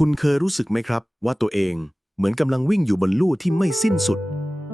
คุณเคยรู้สึกไหมครับ ว่าตัวเองเหมือนกำลังวิ่งอยู่บนลู่ที่ไม่สิ้นสุด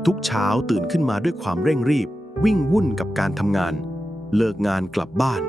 ทุกเช้าตื่นขึ้นมาด้วยความเร่งรีบ วิ่งวุ่นกับการทำงาน เลิกงานกลับบ้าน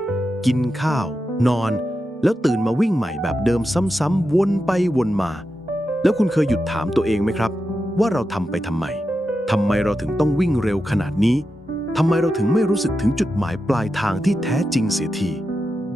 กินข้าว นอน แล้วตื่นมาวิ่งใหม่แบบเดิมซ้ำๆวนไปวนมา แล้วคุณเคยหยุดถามตัวเองไหมครับ ว่าเราทำไปทำไมทำไมเราถึงต้องวิ่งเร็วขนาดนี้ทำไมเราถึงไม่รู้สึกถึงจุดหมายปลายทางที่แท้จริงเสียที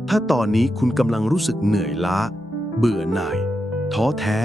ถ้าตอนนี้คุณกำลังรู้สึกเหนื่อยล้า เบื่อหน่าย ท้อแท้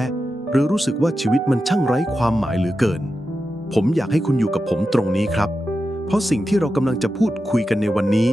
หรือรู้สึกว่าชีวิตมันช่างไร้ความหมายเหลือเกิน ผมอยากให้คุณอยู่กับผมตรงนี้ครับ เพราะสิ่งที่เรากำลังจะพูดคุยกันในวันนี้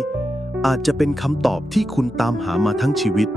อาจจะเป็นคำตอบที่คุณตามหามาทั้งชีวิต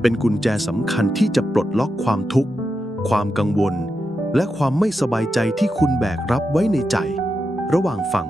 เป็นกุญแจสำคัญที่จะปลดล็อกความทุกข์ ความกังวล และความไม่สบายใจที่คุณแบกรับไว้ในใจ ระหว่างฟัง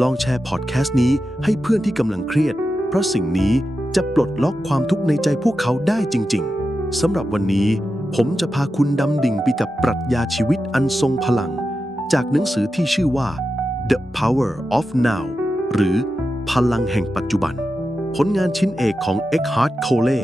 ลองแชร์พอดแคสต์นี้ให้เพื่อนที่กำลังเครียด เพราะสิ่งนี้จะปลดล็อกความทุกข์ในใจพวกเขาได้จริง ๆสำหรับวันนี้ ผมจะพาคุณดำดิ่งไปกับปรัชญาชีวิตอันทรงพลัง จากหนังสือที่ชื่อว่า The Power of Now หรือพลังแห่งปัจจุบัน ผลงานชิ้นเอกของ Eckhart Tolle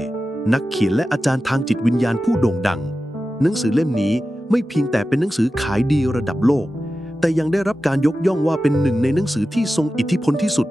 นักเขียนและอาจารย์ทางจิตวิญญาณผู้โด่งดัง หนังสือเล่มนี้ไม่เพียงแต่เป็นหนังสือขายดีระดับโลก แต่ยังได้รับการยกย่องว่าเป็นหนึ่งในหนังสือที่ทรงอิทธิพลที่สุด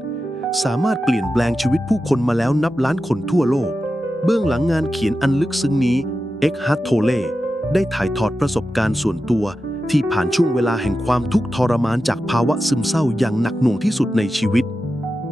สามารถเปลี่ยนแปลงชีวิตผู้คนมาแล้วนับล้านคนทั่วโลก เบื้องหลังงานเขียนอันลึกซึ้งนี้ เอ็กฮาร์โทเล่ได้ถ่ายทอดประสบการณ์ส่วนตัว ที่ผ่านช่วงเวลาแห่งความทุกข์ทรมานจากภาวะซึมเศร้าอย่างหนักหน่วงที่สุดในชีวิต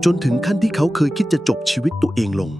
จนถึงขั้นที่เขาเคยคิดจะจบชีวิตตัวเองลง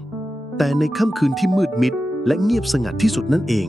แต่ในค่ำคืนที่มืดมิด และเงียบสงัดที่สุดนั่นเอง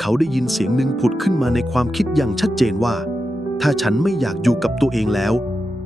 เขาได้ยินเสียงหนึ่งผุดขึ้นมาในความคิดอย่างชัดเจนว่า ถ้าฉันไม่อยากอยู่กับตัวเองแล้ว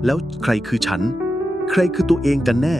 แล้วใครคือฉัน ใครคือตัวเองกันแน่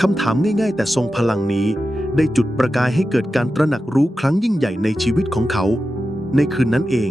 คำถามง่าย ๆ แต่ทรงพลังนี้ ได้จุดประกายให้เกิดการตระหนักรู้ครั้งยิ่งใหญ่ในชีวิตของเขา ในคืนนั้นเอง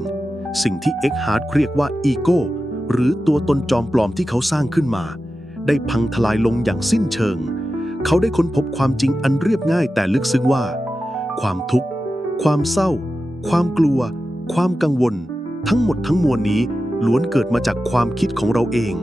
สิ่งที่เอ็กฮาร์ดเรียกว่าอีโก้หรือตัวตนจอมปลอมที่เขาสร้างขึ้นมา ได้พังทลายลงอย่างสิ้นเชิง เขาได้ค้นพบความจริงอันเรียบง่ายแต่ลึกซึ้งว่า ความทุกข์ ความเศร้า ความกลัว ความกังวล ทั้งหมดทั้งมวลนี้ล้วนเกิดมาจากความคิดของเราเอง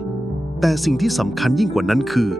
แต่สิ่งที่สำคัญยิ่งกว่านั้นคือ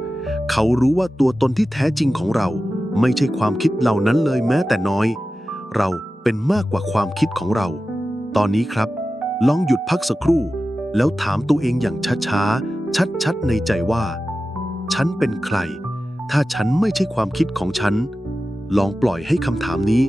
เขารู้ว่าตัวตนที่แท้จริงของเรา ไม่ใช่ความคิดเหล่านั้นเลยแม้แต่น้อย เราเป็นมากกว่าความคิดของเรา ตอนนี้ครับ ลองหยุดพักสักครู่ แล้วถามตัวเองอย่างช้าๆ ชัดๆ ในใจว่า ฉันเป็นใคร ถ้าฉันไม่ใช่ความคิดของฉัน ลองปล่อยให้คำถามนี้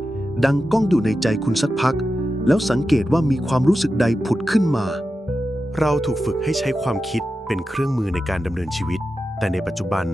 ดังก้องอยู่ในใจคุณสักพัก แล้วสังเกตว่ามีความรู้สึกใดผุดขึ้นมา เราถูกฝึกให้ใช้ความคิดเป็นเครื่องมือในการดำเนินชีวิต แต่ในปัจจุบัน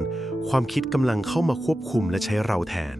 ความคิดกำลังเข้ามาควบคุมและใช้เราแทน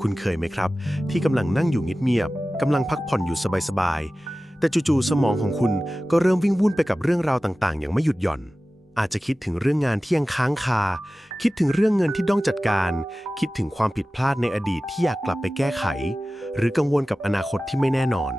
คุณเคยไหมครับ ที่กำลังนั่งอยู่เงียบๆกำลังพักผ่อนอยู่สบายๆ แต่จู่ๆสมองของคุณก็เริ่มวิ่งวุ่นไปกับเรื่องราวต่างๆ อย่างไม่หยุดหย่อน อาจจะคิดถึงเรื่องงานที่ยังค้างคา คิดถึงเรื่องเงินที่ต้องจัดการ คิดถึงความผิดพลาดในอดีตที่อยากกลับไปแก้ไข หรือกังวลกับอนาคตที่ไม่แน่นอน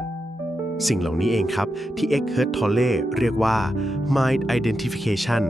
สิ่งเหล่านี้เองครับ ที่ Eckhart Tolle เรียกว่า mind identification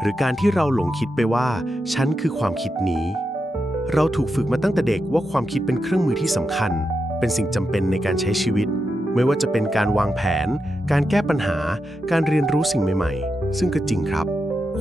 หรือการที่เราหลงคิดไปว่า ฉันคือความคิดนี้ เราถูกฝึกมาตั้งแต่เด็กว่าความคิดเป็นเครื่องมือที่สำคัญ เป็นสิ่งจำเป็นในการใช้ชีวิต ไม่ว่าจะเป็นการวางแผน การแก้ปัญหา การเรียนรู้สิ่งใหม่ ๆ ซึ่งก็จริงครับ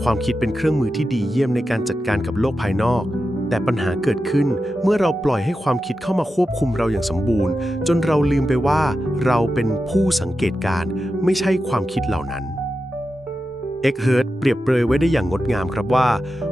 ความคิดเป็นเครื่องมือที่ดีเยี่ยมในการจัดการกับโลกภายนอก แต่ปัญหาเกิดขึ้นเมื่อเราปล่อยให้ความคิดเข้ามาควบคุมเราอย่างสมบูรณ์ จนเราลืมไปว่าเราเป็นผู้สังเกตการณ์ไม่ใช่ความคิดเหล่านั้นเอ็กเฮิร์ตเปรียบเปรยไว้ได้อย่างงดงามครับว่า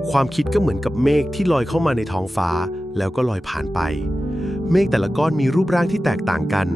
ความคิดก็เหมือนกับเมฆที่ลอยเข้ามาในท้องฟ้า แล้วก็ลอยผ่านไป เมฆแต่ละก้อนมีรูปร่างที่แตกต่างกัน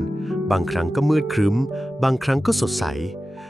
บางครั้งก็มืดครึ้ม บางครั้งก็สดใส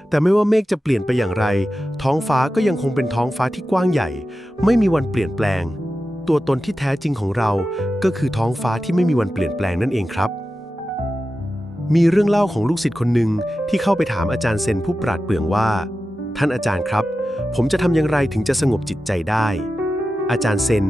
แต่ไม่ว่าเมฆจะเปลี่ยนไปอย่างไร ท้องฟ้าก็ยังคงเป็นท้องฟ้าที่กว้างใหญ่ ไม่มีวันเปลี่ยนแปลง ตัวตนที่แท้จริงของเราก็คือท้องฟ้าที่ไม่มีวันเปลี่ยนแปลงนั่นเองครับ มีเรื่องเล่าของลูกศิษย์คนหนึ่งที่เข้าไปถามอาจารย์เซนผู้ปราดเปรื่องว่า ท่านอาจารย์ครับ ผมจะทำอย่างไรถึงจะสงบจิตใจได้ อาจารย์เซน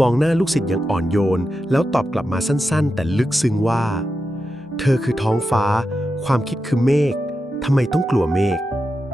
มองหน้าลูกศิษย์อย่างอ่อนโยน แล้วตอบกลับมาสั้นๆ แต่ลึกซึ้งว่า เธอคือท้องฟ้า ความคิดคือเมฆทำไมต้องกลัวเมฆ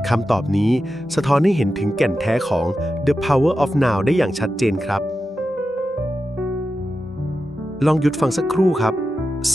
คำตอบนี้สะท้อนให้เห็นถึงแก่นแท้ของ The Power of Now ได้อย่างชัดเจนครับ ลองหยุดฟังสักครู่ครับ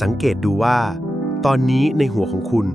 สังเกตดูว่า ตอนนี้ในหัวของคุณ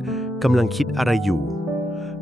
กำลังคิดอะไรอยู่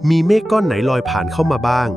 มีเมฆก้อนไหนลอยผ่านเข้ามาบ้าง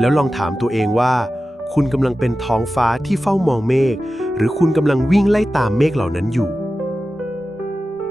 แล้วลองถามตัวเองว่า คุณกำลังเป็นท้องฟ้าที่เฝ้ามองเมฆหรือคุณกำลังวิ่งไล่ตามเมฆเหล่านั้นอยู่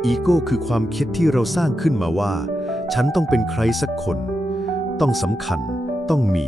อีโก้คือความคิดที่เราสร้างขึ้นมาว่า ฉันต้องเป็นใครสักคน ต้องสำคัญ ต้องมี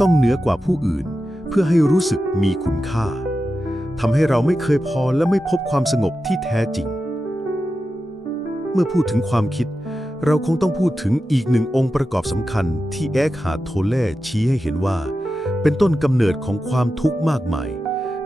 ต้องเหนือกว่าผู้อื่น เพื่อให้รู้สึกมีคุณค่า ทำให้เราไม่เคยพอและไม่พบความสงบที่แท้จริง เมื่อพูดถึงความคิด เราคงต้องพูดถึงอีกหนึ่งองค์ประกอบสำคัญที่แอคฮาร์โทเล่ชี้ให้เห็นว่า เป็นต้นกำเนิดของความทุกข์มากมาย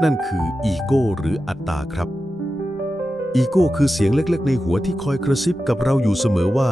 นั่นคืออีโก้หรืออัตตาครับอีโก้คือเสียงเล็ก ๆ ในหัวที่คอยกระซิบกับเราอยู่เสมอว่า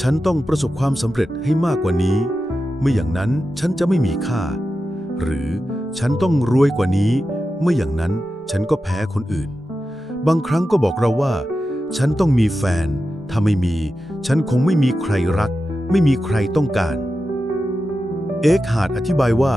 ฉันต้องประสบความสำเร็จให้มากกว่านี้ ไม่อย่างนั้นฉันจะไม่มีค่า หรือฉันต้องรวยกว่านี้ ไม่อย่างนั้นฉันก็แพ้คนอื่น บางครั้งก็บอกเราว่า ฉันต้องมีแฟน ถ้าไม่มี ฉันคงไม่มีใครรัก ไม่มีใครต้องการ เอ็กฮาร์ดอธิบายว่า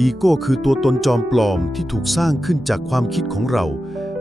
อีโก้คือตัวตนจอมปลอมที่ถูกสร้างขึ้นจากความคิดของเรา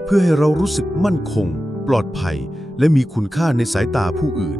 เพื่อให้เรารู้สึกมั่นคง ปลอดภัย และมีคุณค่าในสายตาผู้อื่น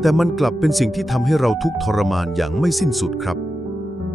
แต่มันกลับเป็นสิ่งที่ทำให้เราทุกทรมานอย่างไม่สิ้นสุดครับ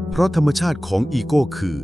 เพราะธรรมชาติของอีโก้คือ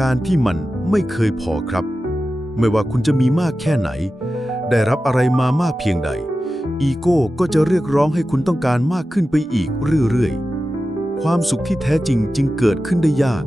การที่มันไม่เคยพอครับ ไม่ว่าคุณจะมีมากแค่ไหน ได้รับอะไรมามากเพียงใด อีโก้ก็จะเรียกร้องให้คุณต้องการมากขึ้นไปอีกเรื่อยๆ ความสุขที่แท้จริงจึงเกิดขึ้นได้ยาก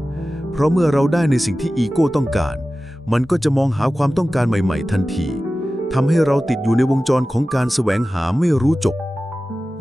เพราะเมื่อเราได้ในสิ่งที่อีโก้ต้องการ มันก็จะมองหาความต้องการใหม่ๆ ทันทีทำให้เราติดอยู่ในวงจรของการแสวงหาไม่รู้จบ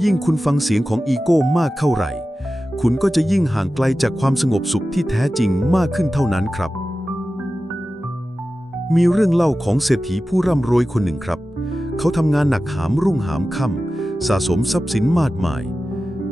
ยิ่งคุณฟังเสียงของอีโก้มากเท่าไหร่ คุณก็จะยิ่งห่างไกลจากความสงบสุขที่แท้จริงมากขึ้นเท่านั้นครับ มีเรื่องเล่าของเศรษฐีผู้ร่ำรวยคนหนึ่งครับ เขาทำงานหนักหามรุ่งหามค่ำสะสมทรัพย์สินมากมาย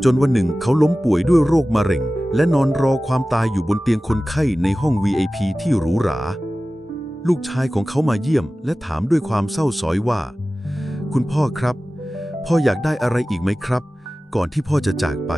จนวันหนึ่งเขาล้มป่วยด้วยโรคมะเร็ง และนอนรอความตายอยู่บนเตียงคนไข้ในห้อง VIP ที่หรูหรา ลูกชายของเขามาเยี่ยม และถามด้วยความเศร้าสอยว่า คุณพ่อครับ พ่ออยากได้อะไรอีกไหมครับ ก่อนที่พ่อจะจากไป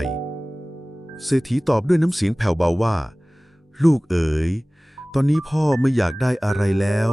เศรษฐีตอบด้วยน้ำเสียงแผ่วเบาว่า ลูกเอ๋ย ตอนนี้พ่อไม่อยากได้อะไรแล้ว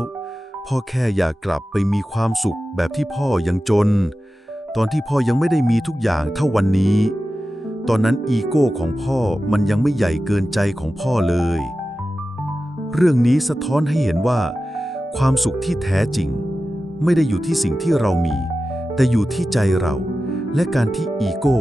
พ่อแค่อยากกลับไปมีความสุขแบบที่พ่อยังจน ตอนที่พ่อยังไม่ได้มีทุกอย่างเท่าวันนี้ ตอนนั้นอีโก้ของพ่อมันยังไม่ใหญ่เกินใจของพ่อเลย เรื่องนี้สะท้อนให้เห็นว่า ความสุขที่แท้จริง ไม่ได้อยู่ที่สิ่งที่เรามี แต่อยู่ที่ใจเรา และการที่อีโก้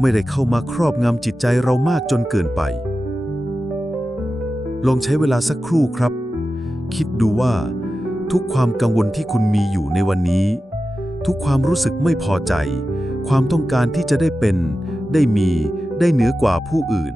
ไม่ได้เข้ามาครอบงำจิตใจเรามากจนเกินไป ลองใช้เวลาสักครู่ครับ คิดดูว่า ทุกความกังวลที่คุณมีอยู่ในวันนี้ ทุกความรู้สึกไม่พอใจ ความต้องการที่จะได้เป็น ได้มี ได้เหนือกว่าผู้อื่น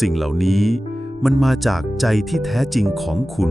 สิ่งเหล่านี้มันมาจากใจที่แท้จริงของคุณ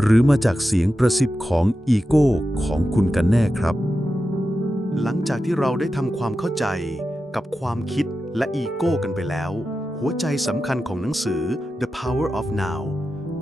หรือมาจากเสียงกระซิบของอีโก้ของคุณกันแน่ครับ หลังจากที่เราได้ทำความเข้าใจ กับความคิดและอีโก้กันไปแล้ว หัวใจสำคัญของหนังสือ The Power of Now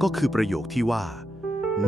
ก็คือประโยคที่ว่า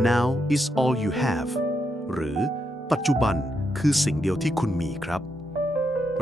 now is all you have หรือปัจจุบันคือสิ่งเดียวที่คุณมีครับ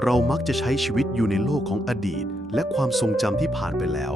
เรามักจะใช้ชีวิตอยู่ในโลกของอดีต และความทรงจำที่ผ่านไปแล้ว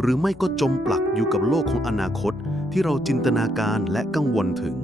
หรือไม่ก็จมปลักอยู่กับโลกของอนาคตที่เราจินตนาการและกังวลถึง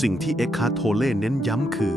สิ่งที่เอ็กคาโทเล่เน้นย้ำคือ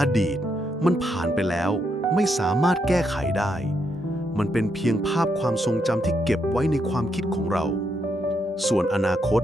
อดีตมันผ่านไปแล้ว ไม่สามารถแก้ไขได้ มันเป็นเพียงภาพความทรงจำที่เก็บไว้ในความคิดของเรา ส่วนอนาคต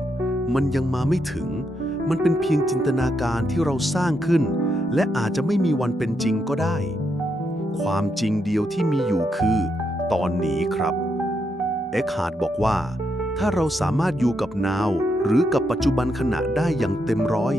มันยังมาไม่ถึง มันเป็นเพียงจินตนาการที่เราสร้างขึ้น และอาจจะไม่มีวันเป็นจริงก็ได้ ความจริงเดียวที่มีอยู่คือ ตอนนี้ครับ เอ็กฮาร์ดบอกว่า ถ้าเราสามารถอยู่กับนาว หรือกับปัจจุบันขณะได้อย่างเต็มร้อย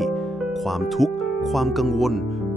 ความทุกข์ ความกังวล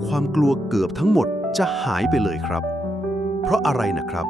ความกลัวเกือบทั้งหมด จะหายไปเลยครับ เพราะอะไรนะครับ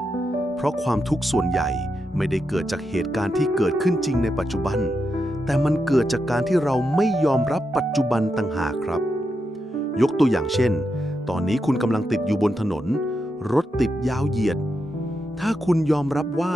เพราะความทุกข์ส่วนใหญ่ไม่ได้เกิดจากเหตุการณ์ที่เกิดขึ้นจริงในปัจจุบัน แต่มันเกิดจากการที่เราไม่ยอมรับปัจจุบันต่างหากครับ ยกตัวอย่างเช่น ตอนนี้คุณกำลังติดอยู่บนถนน รถติดยาวเหยียด ถ้าคุณยอมรับว่า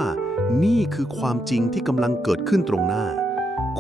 นี่คือความจริงที่กำลังเกิดขึ้นตรงหน้า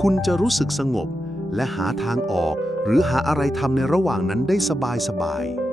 คุณจะรู้สึกสงบและหาทางออก หรือหาอะไรทำในระหว่างนั้นได้สบายสบายๆ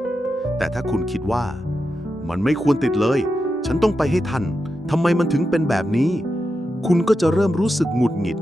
แต่ถ้าคุณคิดว่า มันไม่ควรติดเลย ฉันต้องไปให้ทันทำไมมันถึงเป็นแบบนี้ คุณก็จะเริ่มรู้สึกหงุดหงิด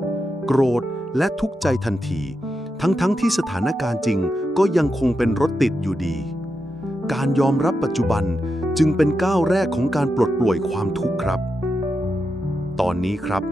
โกรธและทุกข์ใจทันที ทั้งๆทที่สถานการณ์จริงก็ยังคงเป็นรถติดอยู่ดี การยอมรับปัจจุบันจึงเป็นก้าวแรกของการปลดปล่อยความทุกข์ครับ ตอนนี้ครับ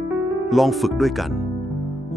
ลองฝึกด้วยกัน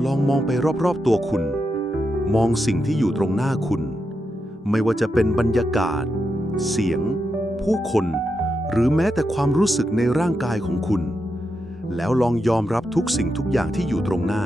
ลองมองไปรอบๆตัวคุณ มองสิ่งที่อยู่ตรงหน้าคุณ ไม่ว่าจะเป็นบรรยากาศ เสียง ผู้คน หรือแม้แต่ความรู้สึกในร่างกายของคุณ แล้วลองยอมรับทุกสิ่งทุกอย่างที่อยู่ตรงหน้า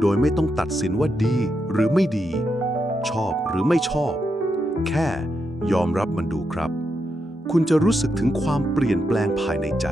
โดยไม่ต้องตัดสินว่าดีหรือไม่ดี ชอบหรือไม่ชอบ แค่ยอมรับมันดูครับ คุณจะรู้สึกถึงความเปลี่ยนแปลงภายในใจ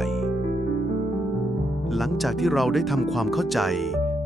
หลังจากที่เราได้ทำความเข้าใจ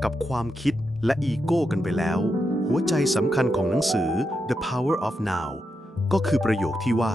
กับความคิดและอีโก้กันไปแล้ว หัวใจสำคัญของหนังสือ The Power of Now ก็คือประโยคที่ว่า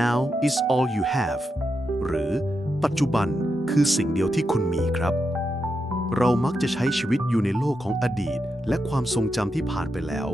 now is all you have หรือปัจจุบันคือสิ่งเดียวที่คุณมีครับ เรามักจะใช้ชีวิตอยู่ในโลกของอดีต และความทรงจำที่ผ่านไปแล้ว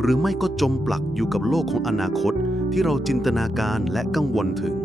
หรือไม่ก็จมปลักอยู่กับโลกของอนาคตที่เราจินตนาการและกังวลถึง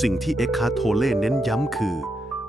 สิ่งที่เอ็กคาโทเล่เน้นย้ำคือ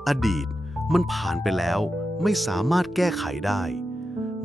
อดีตมันผ่านไปแล้วไม่สามารถแก้ไขได้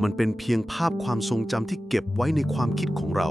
มันเป็นเพียงภาพความทรงจำที่เก็บไว้ในความคิดของเรา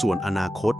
ส่วนอนาคต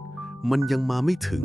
มันยังมาไม่ถึง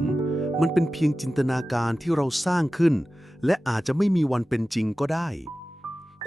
มันเป็นเพียงจินตนาการที่เราสร้างขึ้น และอาจจะไม่มีวันเป็นจริงก็ได้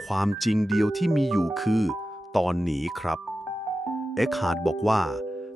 ความจริงเดียวที่มีอยู่คือ ตอนนี้ครับ เอ็กฮาร์ดบอกว่า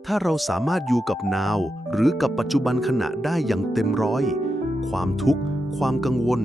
ถ้าเราสามารถอยู่กับนาว หรือกับปัจจุบันขณะได้อย่างเต็มร้อย ความทุกข์ ความกังวล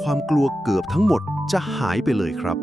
ความกลัวเกือบทั้งหมดจะหายไปเลยครับ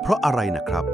เพราะอะไรนะครับ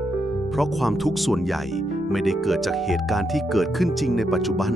เพราะความทุกข์ส่วนใหญ่ ไม่ได้เกิดจากเหตุการณ์ที่เกิดขึ้นจริงในปัจจุบัน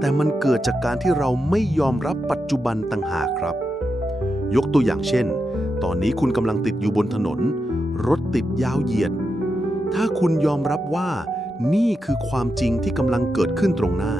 แต่มันเกิดจากการที่เราไม่ยอมรับปัจจุบันต่างหากครับ ยกตัวอย่างเช่น ตอนนี้คุณกำลังติดอยู่บนถนน รถติดยาวเหยียด ถ้าคุณยอมรับว่า นี่คือความจริงที่กำลังเกิดขึ้นตรงหน้า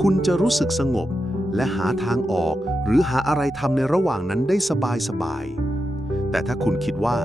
คุณจะรู้สึกสงบ และหาทางออก หรือหาอะไรทำในระหว่างนั้นได้สบายสบายๆแต่ถ้าคุณคิดว่า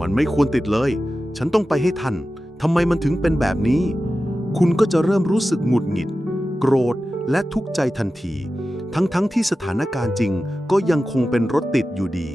มันไม่ควรติดเลย ฉันต้องไปให้ทัน ทำไมมันถึงเป็นแบบนี้ คุณก็จะเริ่มรู้สึกหงุดหงิด โกรธและทุกข์ใจทันที ทั้งๆทที่สถานการณ์จริงก็ยังคงเป็นรถติดอยู่ดี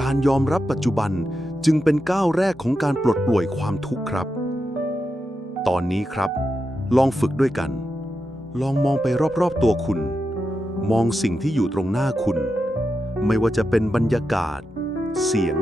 การยอมรับปัจจุบันจึงเป็นก้าวแรกของการปลดปล่อยความทุกข์ครับ ตอนนี้ครับ ลองฝึกด้วยกัน ลองมองไปรอบๆตัวคุณ มองสิ่งที่อยู่ตรงหน้าคุณ ไม่ว่าจะเป็นบรรยากาศ เสียง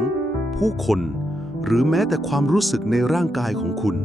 ผู้คน หรือแม้แต่ความรู้สึกในร่างกายของคุณ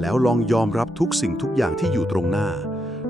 แล้วลองยอมรับทุกสิ่งทุกอย่างที่อยู่ตรงหน้า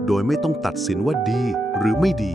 โดยไม่ต้องตัดสินว่าดีหรือไม่ดี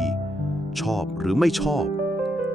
ชอบหรือไม่ชอบ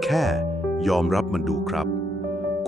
แค่ยอมรับมันดูครับ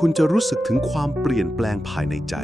คุณจะรู้สึกถึงความเปลี่ยนแปลงภายในใจ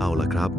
เอาละครับ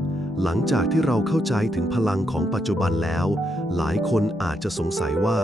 หลังจากที่เราเข้าใจถึงพลังของปัจจุบันแล้ว หลายคนอาจจะสงสัยว่า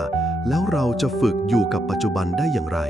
แล้วเราจะฝึกอยู่กับปัจจุบันได้อย่างไร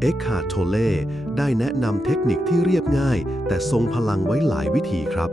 เอ็กฮาร์โทเล่ได้แนะนำเทคนิคที่เรียบง่าย แต่ทรงพลังไว้หลายวิธีครับ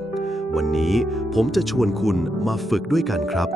วันนี้ผมจะชวนคุณมาฝึกด้วยกันครับ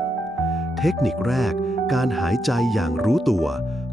เทคนิคแรก การหายใจอย่างรู้ตัว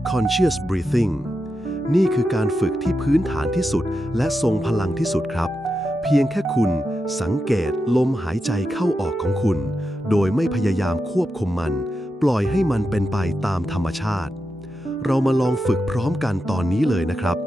conscious breathing นี่คือการฝึกที่พื้นฐานที่สุด และทรงพลังที่สุดครับ เพียงแค่คุณสังเกตลมหายใจเข้าออกของคุณ โดยไม่พยายามควบคุมมัน ปล่อยให้มันเป็นไปตามธรรมชาติ เรามาลองฝึกพร้อมกันตอนนี้เลยนะครับ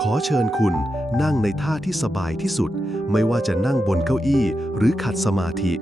ขอเชิญคุณนั่งในท่าที่สบายที่สุด ไม่ว่าจะนั่งบนเก้าอี้หรือขัดสมาธิ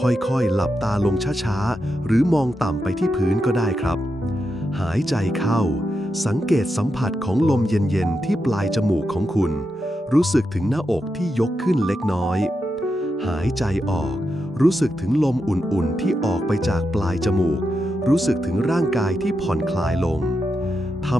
ค่อยๆ หลับตาลงช้าๆ หรือมองต่ำไปที่พื้นก็ได้ครับ หายใจเข้า สังเกตสัมผัสของลมเย็นๆ ที่ปลายจมูกของคุณ รู้สึกถึงหน้าอกที่ยกขึ้นเล็กน้อย หายใจออก รู้สึกถึงลมอุ่นๆ ที่ออกไปจากปลายจมูกรู้สึกถึงร่างกายที่ผ่อนคลายลง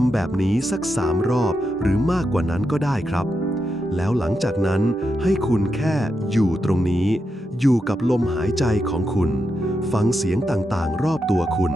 ำแบบนี้สักสามรอบหรือมากกว่านั้นก็ได้ครับ แล้วหลังจากนั้นให้คุณแค่อยู่ตรงนี้ อยู่กับลมหายใจของคุณ ฟังเสียงต่างๆ รอบตัวคุณ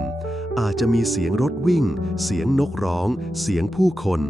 อาจจะมีเสียงรถวิ่ง เสียงนกร้อง เสียงผู้คน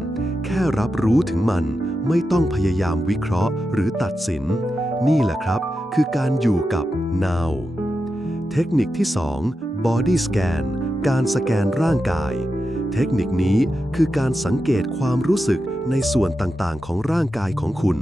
แค่รับรู้ถึงมัน ไม่ต้องพยายามวิเคราะห์หรือตัดสิน นี่แหละครับ คือการอยู่กับ now เทคนิคที่ 2 body scan การสแกนร่างกาย เทคนิคนี้คือการสังเกตความรู้สึกในส่วนต่างๆ ของร่างกายของคุณ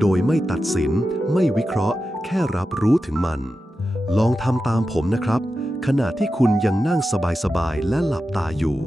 โดยไม่ตัดสิน ไม่วิเคราะห์ แค่รับรู้ถึงมัน ลองทำตามผมนะครับ ขณะที่คุณยังนั่งสบาย ๆ และหลับตาอยู่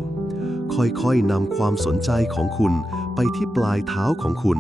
ค่อยๆนำความสนใจของคุณไปที่ปลายเท้าของคุณ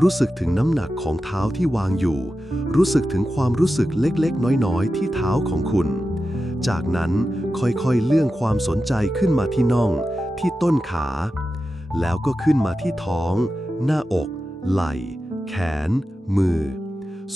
รู้สึกถึงน้ำหนักของเท้าที่วางอยู่ รู้สึกถึงความรู้สึกเล็กๆ น้อยๆ ที่เท้าของคุณจากนั้นค่อยๆ เลื่อนความสนใจขึ้นมาที่น่อง ที่ต้นขา แล้วก็ขึ้นมาที่ท้อง หน้าอก ไหล่ แขน มือ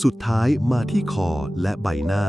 สุดท้ายมาที่คอและใบหน้า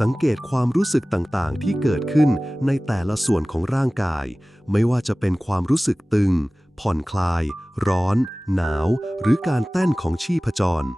สังเกตความรู้สึกต่างๆ ที่เกิดขึ้นในแต่ละส่วนของร่างกาย ไม่ว่าจะเป็นความรู้สึกตึง ผ่อนคลาย ร้อน หนาว หรือการเต้นของชีพจร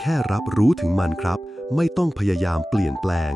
แค่รับรู้ถึงมันครับ ไม่ต้องพยายามเปลี่ยนแปลง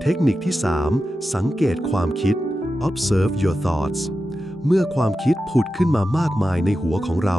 เทคนิคที่ 3 สังเกตความคิด observe your thoughts เมื่อความคิดผุดขึ้นมามากมายในหัวของเรา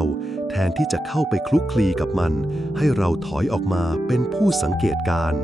แทนที่จะเข้าไปคลุกคลีกับมัน ให้เราถอยออกมาเป็นผู้สังเกตการ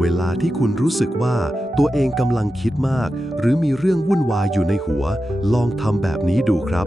เวลาที่คุณรู้สึกว่าตัวเองกำลังคิดมาก หรือมีเรื่องวุ่นวายอยู่ในหัว ลองทำแบบนี้ดูครับ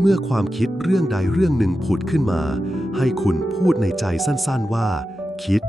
เมื่อความคิดเรื่องใดเรื่องหนึ่งผุดขึ้นมา ให้คุณพูดในใจสั้นๆว่า คิด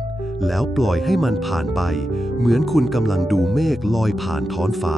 แล้วปล่อยให้มันผ่านไป เหมือนคุณกำลังดูเมฆลอยผ่านท้องฟ้า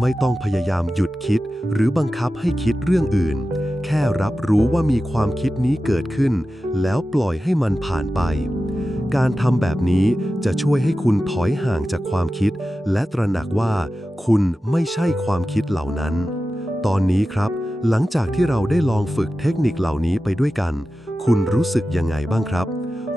ไม่ต้องพยายามหยุดคิด หรือบังคับให้คิดเรื่องอื่น แค่รับรู้ว่ามีความคิดนี้เกิดขึ้น แล้วปล่อยให้มันผ่านไป การทำแบบนี้จะช่วยให้คุณถอยห่างจากความคิด และตระหนักว่า คุณไม่ใช่ความคิดเหล่านั้น ตอนนี้ครับ หลังจากที่เราได้ลองฝึกเทคนิคเหล่านี้ไปด้วยกัน คุณรู้สึกยังไงบ้างครับ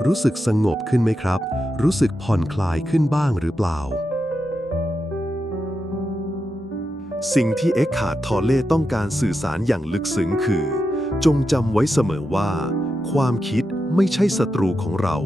รู้สึกสงบขึ้นไหมครับ รู้สึกผ่อนคลายขึ้นบ้างหรือเปล่า สิ่งที่เอ็กขาร์ดทอเล่ต้องการสื่อสารอย่างลึกซึ้งคือ จงจำไว้เสมอว่า ความคิดไม่ใช่ศัตรูของเรา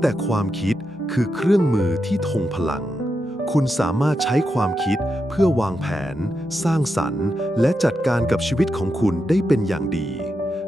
แต่ความคิดคือเครื่องมือที่ทงพลัง คุณสามารถใช้ความคิดเพื่อวางแผน สร้างสรรค์ และจัดการกับชีวิตของคุณได้เป็นอย่างดี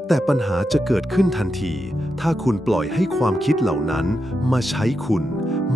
แต่ปัญหาจะเกิดขึ้นทันที ถ้าคุณปล่อยให้ความคิดเหล่านั้น มาใช้คุณ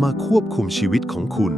มาควบคุมชีวิตของคุณ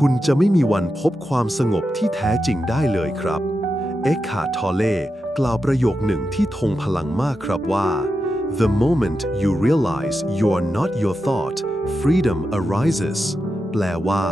คุณจะไม่มีวันพบความสงบที่แท้จริงได้เลยครับ เอ็กขาทอเล่กล่าวประโยคหนึ่งที่ทงพลังมากครับว่า The moment you realize you are not your thought freedom arises แปลว่า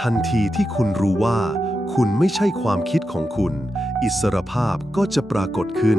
ทันทีที่คุณรู้ว่า คุณไม่ใช่ความคิดของคุณ อิสรภาพก็จะปรากฏขึ้น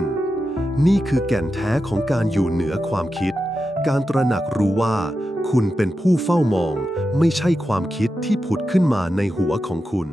นี่คือแก่นแท้ของการอยู่เหนือความคิด การตระหนักรู้ว่า คุณเป็นผู้เฝ้ามอง ไม่ใช่ความคิดที่ผุดขึ้นมาในหัวของคุณ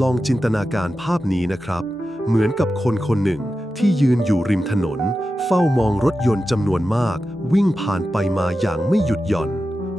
ลองจินตนาการภาพนี้นะครับ เหมือนกับคนคนหนึ่งที่ยืนอยู่ริมถนน เฝ้ามองรถยนต์จำนวนมาก วิ่งผ่านไปมาอย่างไม่หยุดหย่อน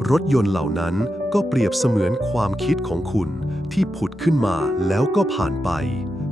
รถยนต์เหล่านั้นก็เปรียบเสมือนความคิดของคุณ ที่ผุดขึ้นมาแล้วก็ผ่านไป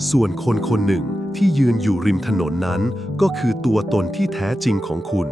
ส่วนคนคนหนึ่ง ที่ยืนอยู่ริมถนนนั้น ก็คือตัวตนที่แท้จริงของคุณ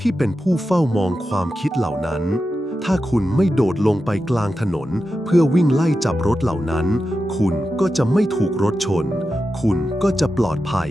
ที่เป็นผู้เฝ้ามองความคิดเหล่านั้น ถ้าคุณไม่โดดลงไปกลางถนน เพื่อวิ่งไล่จับรถเหล่านั้น คุณก็จะไม่ถูกรถชน คุณก็จะปลอดภัย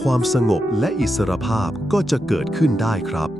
ความสงบและอิสรภาพก็จะเกิดขึ้นได้ครับ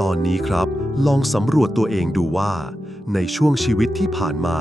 ตอนนี้ครับ ลองสำรวจตัวเองดูว่าในช่วงชีวิตที่ผ่านมา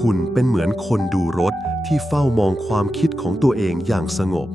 คุณเป็นเหมือนคนดูรถที่เฝ้ามองความคิดของตัวเองอย่างสงบ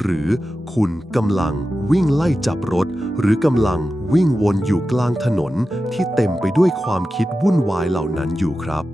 หรือคุณกำลังวิ่งไล่จับรถ หรือกำลังวิ่งวนอยู่กลางถนนที่เต็มไปด้วยความคิดวุ่นวายเหล่านั้นอยู่ครับ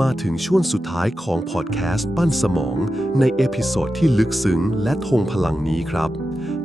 มาถึงช่วงสุดท้ายของพอดแคสต์ปั้นสมอง ในเอพิโซดที่ลึกซึ้งและทงพลังนี้ครับ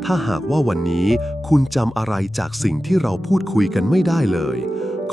ถ้าหากว่าวันนี้คุณจำอะไรจากสิ่งที่เราพูดคุยกันไม่ได้เลย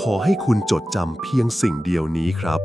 ขอให้คุณจดจำเพียงสิ่งเดียวนี้ครับ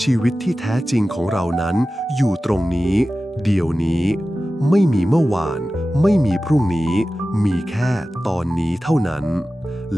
ชีวิตที่แท้จริงของเรานั้นอยู่ตรงนี้ เดี๋ยวนี้ ไม่มีเมื่อวาน ไม่มีพรุ่งนี้ มีแค่ตอนนี้เท่านั้น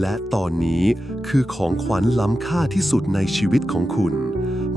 และตอนนี้คือของขวัญล้ำค่าที่สุดในชีวิตของคุณ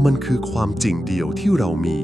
มันคือความจริงเดียวที่เรามี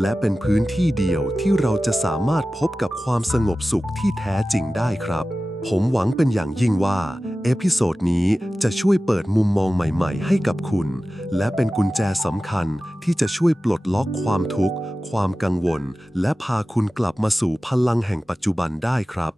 และเป็นพื้นที่เดียวที่เราจะสามารถพบกับความสงบสุขที่แท้จริงได้ครับ ผมหวังเป็นอย่างยิ่งว่า เอพิโซดนี้จะช่วยเปิดมุมมองใหม่ๆ ให้กับคุณ และเป็นกุญแจสำคัญที่จะช่วยปลดล็อกความทุกข์ ความกังวล และพาคุณกลับมาสู่พลังแห่งปัจจุบันได้ครับ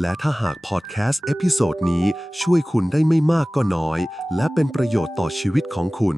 และถ้าหากพอดแคสต์เอพิโซดนี้ช่วยคุณได้ไม่มากก็น้อย และเป็นประโยชน์ต่อชีวิตของคุณ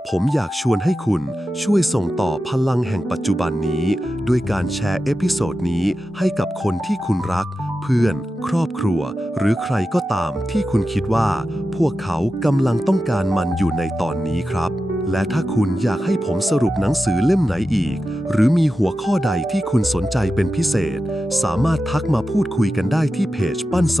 ผมอยากชวนให้คุณช่วยส่งต่อพลังแห่งปัจจุบันนี้ ด้วยการแชร์เอพิโซดนี้ให้กับคนที่คุณรัก เพื่อน ครอบครัว หรือใครก็ตามที่คุณคิดว่า พวกเขากำลังต้องการมันอยู่ในตอนนี้ครับ และถ้าคุณอยากให้ผมสรุปหนังสือเล่มไหนอีก หรือมีหัวข้อใดที่คุณสนใจเป็นพิเศษ สามารถทักมาพูดคุยกันได้ที่เพจปั้นส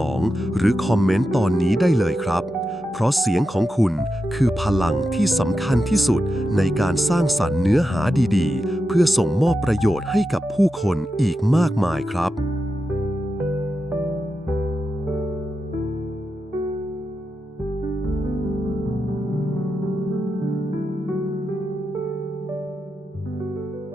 มอง หรือคอมเมนต์ตอนนี้ได้เลยครับ เพราะเสียงของคุณคือพลังที่สำคัญที่สุดในการสร้างสรรค์เนื้อหาดีๆ เพื่อส่งมอบประโยชน์ให้กับผู้คนอีกมากมายครับ